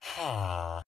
Huh.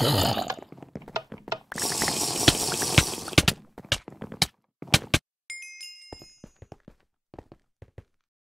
はい。